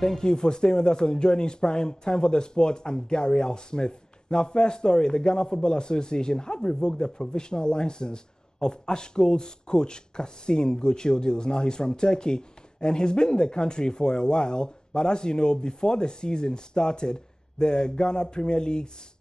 Thank you for staying with us on JoyNews Prime. Time for the sport. I'm Gary Al-Smith. Now, first story the Ghana Football Association have revoked the provisional license of Ashgold's coach Kasim Gokyildiz. Now, he's from Turkey and he's been in the country for a while. But as you know, before the season started, the Ghana Premier League's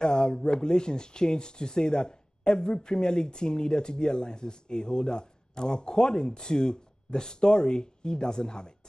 uh, regulations changed to say that every Premier League team needed to be a license A holder. Now, according to the story, he doesn't have it.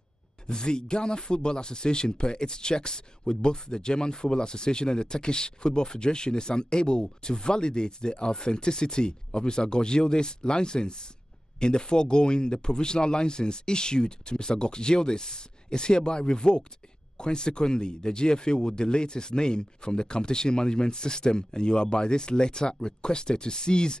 The Ghana Football Association, per its checks with both the German Football Association and the Turkish Football Federation, is unable to validate the authenticity of Mr. Gokyildiz's license. In the foregoing, the provisional license issued to Mr. Gokyildiz is hereby revoked. Consequently, the GFA will delete his name from the competition management system, and you are by this letter requested to cease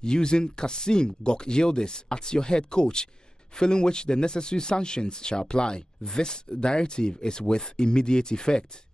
using Kasim Gokyildiz as your head coach filling which the necessary sanctions shall apply. This directive is with immediate effect.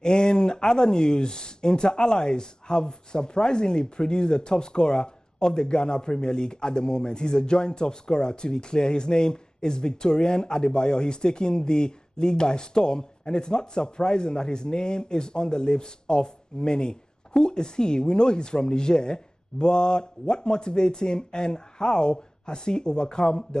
In other news, Inter Allies have surprisingly produced the top scorer of the Ghana Premier League at the moment. He's a joint top scorer, to be clear. His name is Victorien Adebayor. He's taking the league by storm, and it's not surprising that his name is on the lips of many. Who is he? We know he's from Niger, but what motivates him and how has he overcome the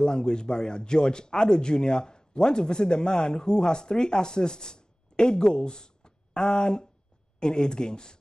language barrier? George Addo Jr. went to visit the man who has three assists, eight goals, and in eight games.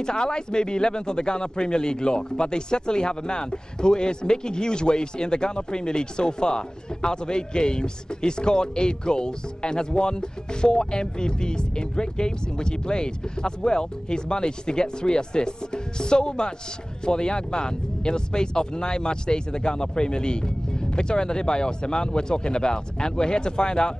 Inter Allies may be 11th on the Ghana Premier League log, but they certainly have a man who is making huge waves in the Ghana Premier League so far. Out of eight games, he scored eight goals and has won four MVPs in great games in which he played. As well, he's managed to get three assists. So much for the young man in the space of nine match days in the Ghana Premier League. Victor Adebayor is the man we're talking about, and we're here to find out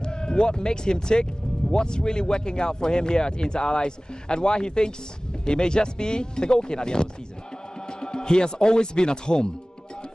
what makes him tick, what's really working out for him here at Inter Allies, and why he thinks he may just be the goal king at the end of the season. He has always been at home,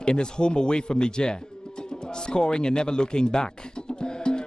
in his home away from Niger, scoring and never looking back.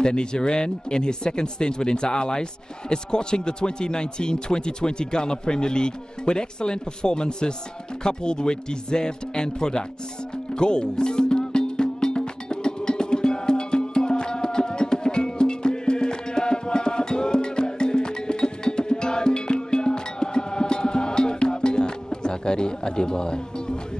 The Nigerian, in his second stint with Inter Allies, is coaching the 2019-2020 Ghana Premier League with excellent performances coupled with deserved end products, goals.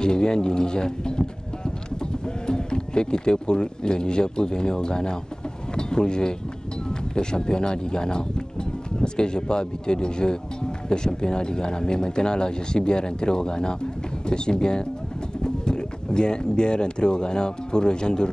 Je viens du Niger. J'ai quitté pour le Niger pour venir au Ghana pour jouer le championnat du Ghana. Parce que je n'ai pas habité de jouer le championnat du Ghana. Mais maintenant, là, je suis bien rentré au Ghana. Je suis bien, bien, bien rentré au Ghana pour rejoindre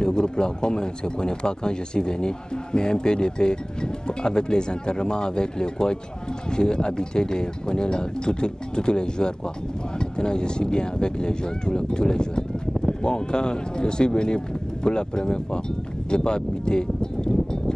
le groupe là. Comme on ne se connaît pas quand je suis venu, mais un peu paix avec les enterrements, avec les coachs, j'ai habité de connaître tous les joueurs. Maintenant, je suis bien avec les joueurs, tous, les, tous les joueurs. Bon, quand je suis venu pour la première fois, je n'ai pas habité,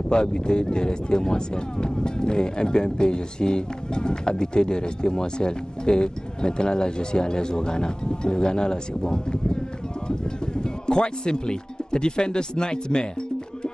pas habité de rester moi seul. Mais un peu, un peu, je suis habité de rester moi seul. Et maintenant, là, je suis à l'aise au Ghana. Le Ghana, là, c'est bon. Quite simply, the defender's nightmare.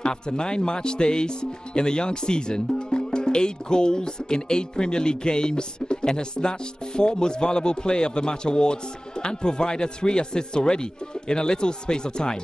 After nine match days in the young season, eight goals in eight Premier League games, and has snatched four Most Valuable Player of the Match awards and provided three assists already in a little space of time.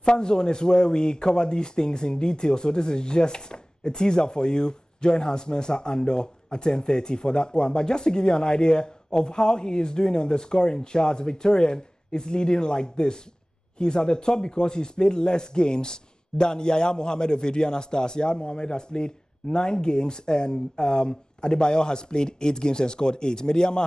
Fan Zone is where we cover these things in detail, so this is just a teaser for you. Join Hans Mensah Ando at 10.30 for that one. But just to give you an idea of how he is doing on the scoring charts, Victorien is leading like this. He's at the top because he's played less games than Yaya Mohamed of Aduana Stars. Yaya Mohamed has played nine games and um, has played eight games and scored eight. Medeama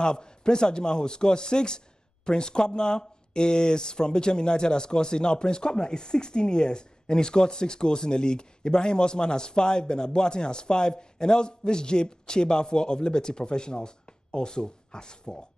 have Prince Agyeman who scored six. Prince Kwabena is from Bechem United has scored six. Now Prince Kwabena is 16 years and he scored six goals in the league. Ibrahim Osman has five. Bernard Boateng has five. And Elvis Kyei Baffour of Liberty Professionals also has four.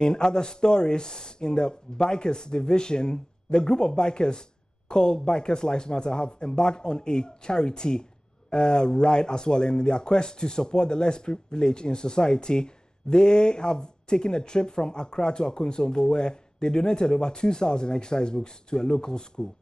In other stories, in the bikers division, the group of bikers called Bikers Lives Matter have embarked on a charity uh, ride as well. In their quest to support the less privileged in society, they have taken a trip from Accra to Akosombo where they donated over 2,000 exercise books to a local school.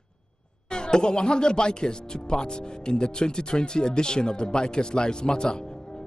Over 100 bikers took part in the 2020 edition of the Bikers Lives Matter.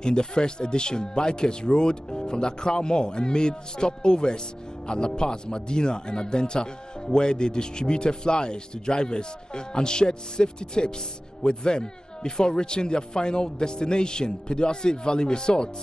In the first edition, bikers rode from the Accra Mall and made stopovers at La Paz, Medina, and Adenta, where they distributed flyers to drivers and shared safety tips with them before reaching their final destination, Peduase Valley Resort.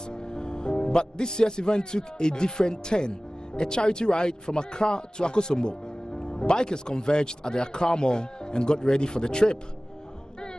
But this year's event took a different turn, a charity ride from Accra to Akosombo. Bikers converged at the Accra Mall and got ready for the trip.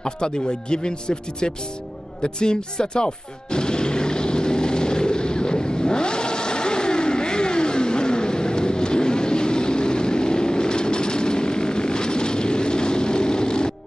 After they were given safety tips, the team set off.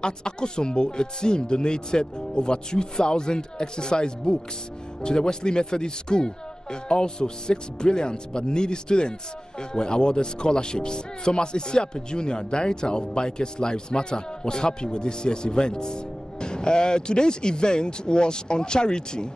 At Akosombo, the team donated over 2,000 exercise books to the Wesley Methodist School. Also, six brilliant but needy students were awarded scholarships. Thomas Isiape Jr., director of Bikers Lives Matter, was happy with this year's event. Uh, today's event was on charity,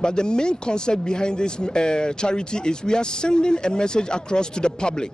but the main concept behind this uh, charity is we are sending a message across to the public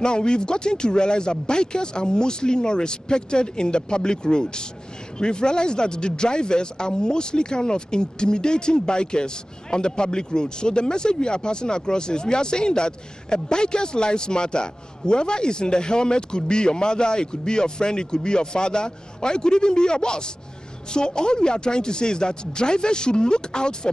now, we've gotten to realize that bikers are mostly not respected in the public roads. We've realized that the drivers are mostly kind of intimidating bikers on the public roads. So the message we are passing across is we are saying that a biker's lives matter. Whoever is in the helmet could be your mother, it could be your friend, it could be your father, or it could even be your boss. So all we are trying to say is that drivers should look out for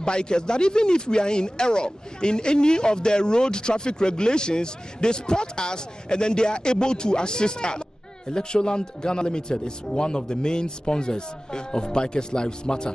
bikers, that even if we are in error in any of the road traffic regulations, they spot us and then they are able to assist us. Electroland Ghana Limited is one of the main sponsors of Bikers Lives Matter.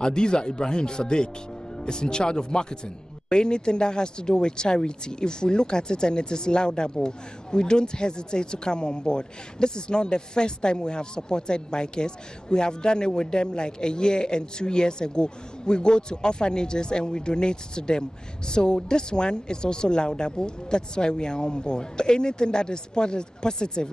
Adiza Ibrahim Sadek is in charge of marketing. Anything that has to do with charity, if we look at it and it is laudable, we don't hesitate to come on board. This is not the first time we have supported bikers. We have done it with them like a year and two years ago. We go to orphanages and we donate to them. So this one is also laudable. That's why we are on board. Anything that is positive,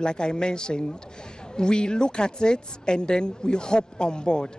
like I mentioned, we look at it and then we hop on board.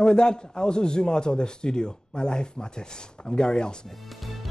And with that, I also zoom out of the studio. My life matters. I'm Gary L. Smith.